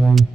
one.